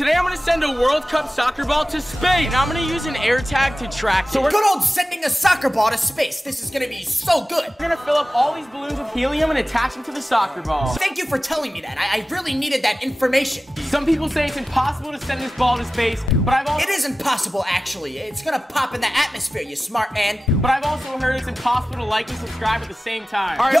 Today I'm gonna send a World Cup soccer ball to space. And I'm gonna use an AirTag to track it. So we're good old sending a soccer ball to space. This is gonna be so good. We're gonna fill up all these balloons with helium and attach them to the soccer ball. Thank you for telling me that. I, I really needed that information. Some people say it's impossible to send this ball to space, but I've also It is impossible, actually. It's gonna pop in the atmosphere, you smart man. but I've also heard it's impossible to like and subscribe at the same time. Right, You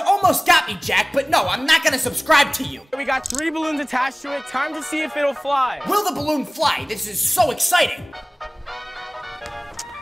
almost got me, Jack, but no, I'm not gonna subscribe to you. we got three balloons attached to it. Time to see if it'll fly. Will the balloon fly? This is so exciting.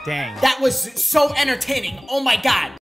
Dang. That was so entertaining. Oh my god.